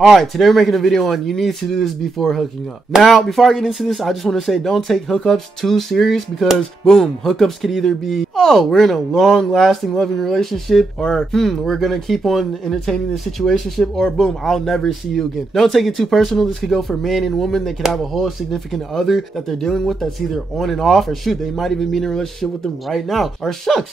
Alright, today we're making a video on you need to do this before hooking up. Now, before I get into this, I just want to say don't take hookups too serious because, boom, hookups could either be, oh, we're in a long lasting loving relationship, or, hmm, we're gonna keep on entertaining this situationship, or boom, I'll never see you again. Don't take it too personal. This could go for man and woman. They could have a whole significant other that they're dealing with that's either on and off, or shoot, they might even be in a relationship with them right now. Or shucks,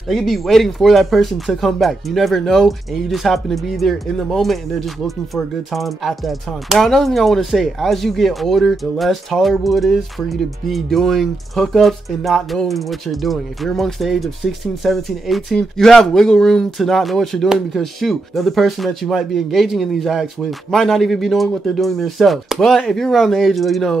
they could be waiting for that person to come back. You never know, and you just happen to be there in the moment and they're just looking for a good time at that time. Now, another thing I want to say, as you get older, the less tolerable it is for you to be doing hookups and not knowing what you're doing. If you're amongst the age of 16, 17, 18, you have wiggle room to not know what you're doing because shoot, the other person that you might be engaging in these acts with might not even be knowing what they're doing themselves. But if you're around the age of, you know,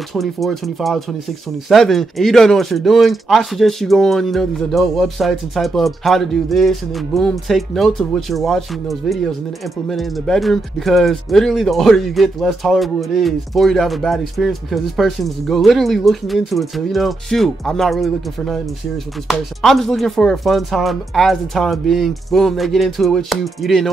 24, 25, 26, 27, and you don't know what you're doing, I suggest you go on, you know, these adult websites and type up how to do this and then boom, take notes of what you're watching in those videos and then implement it in the bedroom because literally the older you get, the less tolerable it is for you to have a bad experience because this person's go literally looking into it to, you know, shoot, I'm not really looking for nothing serious with this person. I'm just looking for a fun time as the time being. Boom, they get into it with you. You didn't know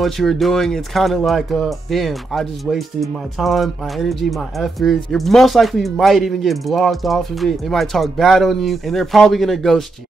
what you were doing. It's kind of like, uh, damn, I just wasted my time, my energy, my efforts. You're most likely might even get blocked off of it. They might talk bad on you and they're probably gonna ghost you.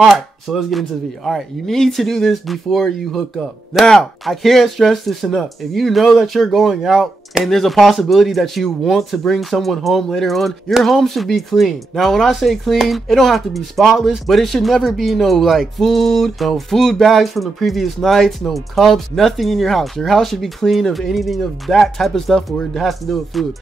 All right, so let's get into the video. All right, you need to do this before you hook up. Now, I can't stress this enough. If you know that you're going out and there's a possibility that you want to bring someone home later on, your home should be clean. Now, when I say clean, it don't have to be spotless, but it should never be no like food, no food bags from the previous nights, no cups, nothing in your house. Your house should be clean of anything of that type of stuff where it has to do with food.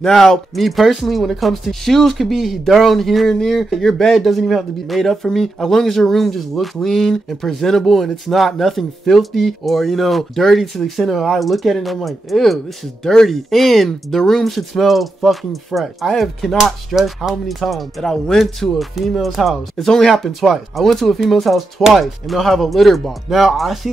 Now, me personally, when it comes to shoes could be thrown here and there. Your bed doesn't even have to be made up for me. As long as your room just looks lean and presentable and it's not nothing filthy or, you know, dirty to the extent of I look at it and I'm like, ew, this is dirty and the room should smell fucking fresh. I have cannot stress how many times that I went to a female's house. It's only happened twice. I went to a female's house twice and they'll have a litter box. Now I see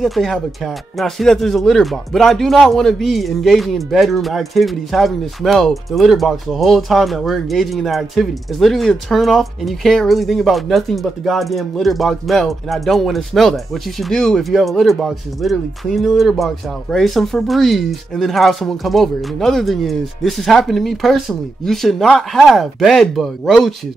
that they have a cat and I see that there's a litter box, but I do not want to be engaging in bedroom activities, having to smell the litter box the whole time that we're engaging in that activity. It's literally a turn off and you can't really think about nothing but the goddamn litter box smell and I don't want to smell that. What you should do if you have a litter box is literally clean the litter box out, spray some Febreze, and then have someone come over. And another thing is, this has happened to me personally. You should not have bed bugs, roaches,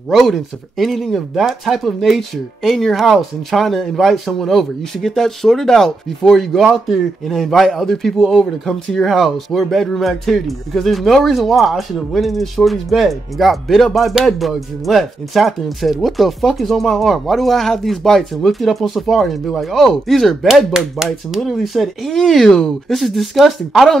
rodents, or anything of that type of nature in your house and trying to invite someone over. You should get that sorted out before you go out there and invite other people over to come to your house for a bedroom activity. Because there's no reason why I should have went in this shorty's bed and got bit up by bed bugs and left and sat there and said, what the fuck is on my arm? Why do I have these bites? And looked it up on Safari and be like, oh, these are bed bug bites and literally said, ew, this is disgusting. I don't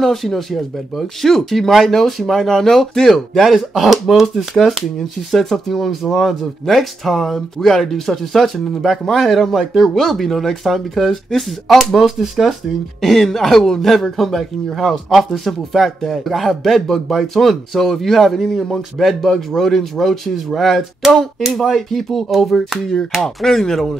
know if she knows she has bed bugs. Shoot, she might know, she might not know. Still, that is utmost disgusting. And she said something along the lines of, next time we got to do such and such. And in the back of my head, I'm like, there will be no next time because this is utmost disgusting and I will never come back in your house off the simple fact that I have bed bug bites on. So if you have anything amongst bed bugs, rodents, roaches, rats, don't invite people over to your house. Another thing that I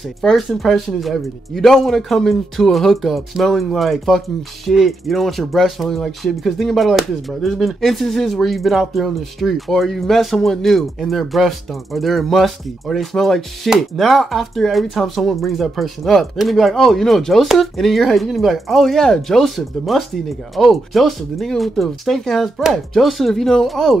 say, first impression is everything. You don't want to come into a hookup smelling like fucking shit. You don't want your breath smelling like shit because think about it like this, bro. There's been instances where you've been out there on the street or you met someone new and their breath stunk or they're musty or they smell like shit. Now, after every time someone brings that person up, they're gonna be like, oh, you know Joseph? And in your head, you're gonna be like, oh yeah, Joseph, the musty nigga. Oh, Joseph, the nigga with the stink ass breath. Joseph, you know, oh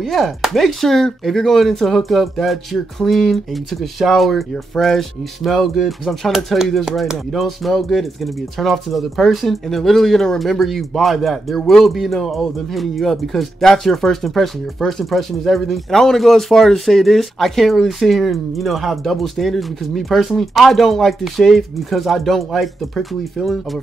yeah. Make sure if you're going into a hookup that you're clean and you took a shower, you're fresh, you smell good. Because I'm trying to tell you this right now. You don't smell good, it's gonna be a turn off to the other person, and they're literally gonna remember you by that. There will be no, oh, them hitting you up because that's your first impression. Your first impression is everything. And I wanna go as far as to say this. I can't really sit here and, you know, have double standards because me personally, I don't like to shave because I don't like the prickly feeling of a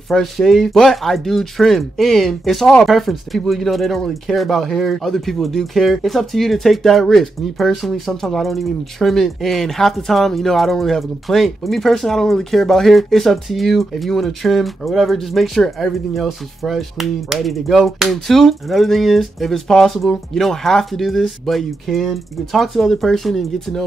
fresh shave, but I do trim. And it's all preference. People, you know, they don't really care about hair. Other people do care. It's up to you to take that risk. Me personally, sometimes I don't even trim it. And half the time, you know, I don't really have a complaint. But me personally, I don't really care about hair. It's up to you if you want to trim or whatever. Just make sure everything else is fresh, clean, ready to go. And two, another thing is, if it's possible, you don't have to do this, but you can. You can talk to the other person and get to know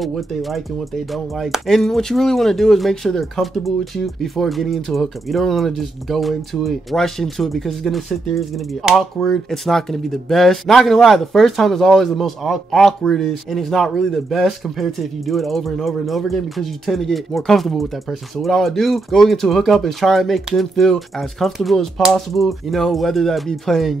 what they like and what they don't like. And what you really want to do is make sure they're comfortable with you before getting into a hookup. You don't want to just go into it, rush into it because it's going to sit there. It's going to be awkward. It's not going to be the best. Not going to lie, the first time is always the most awkwardest and it's not really the best compared to if you do it over and over and over again because you tend to get more comfortable with that person. So what I'll do going into a hookup is try and make them feel as comfortable as possible, you know, whether that be playing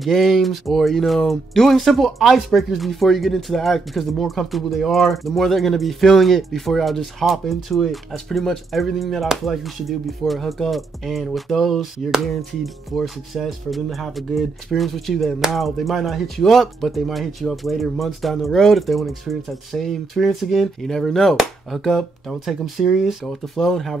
games or, you know, doing simple icebreakers before you get into the act because the more comfortable they are, the more they're going to be feeling it before y'all just hop into it. That's pretty much everything that I feel like you should do before a hookup. And with those, you're guaranteed for success for them to have a good experience with you. Then now they might not hit you up, but they might hit you up later months down the road if they want to experience that same experience again. You never know. A hookup, don't take them serious. Go with the flow have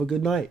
a good night.